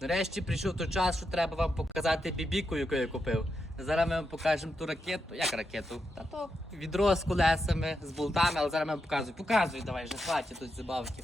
Нарешті прийшов той час, що треба вам показати бібіку, яку я купив. Зараз ми вам покажемо ту ракету. Як ракету? Та то відро з колесами, з болтами, але зараз ми вам показую. Показуй, давай вже хватить тут забавки.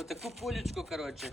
Отаку пулечку, коротше.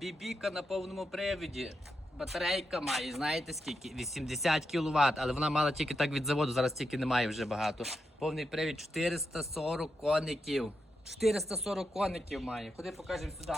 Бібіка на повному привіді. Батарейка має, знаєте скільки? 80 кВт, але вона мала тільки так від заводу, зараз тільки немає вже багато. Повний привід 440 коників. 440 коників має. Ходи покажемо сюди.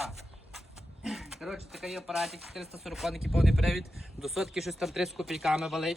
Коротше, такий апаратик, 440 коників, повний привід. До сотки щось там 3 з копійками валить.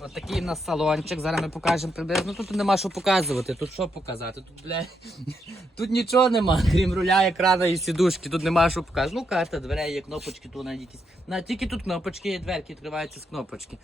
Ось такий у нас салончик. Зараз ми покажемо приблизно. Тут нема що показувати. Тут що показати? Тут, бля, тут нічого нема, крім руля, екрана і сідушки. Тут нема що показати. Ну, карта, дверей, є кнопочки, тут навіть якісь. На, тільки тут кнопочки є, дверки відкриваються з кнопочки.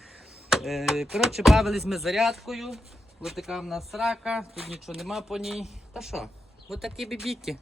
Е, коротше, бавились ми зарядкою. Ось така в нас срака, тут нічого нема по ній. Та що? Ось такі бібіки.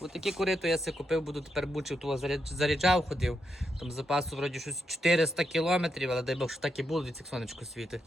Ось такі корито я себе купив, буду тепер бучив, того заряджав, ходив. Там запасу вроді щось 400 кілометрів, але дай Бог, що так і було, від сонечко світить.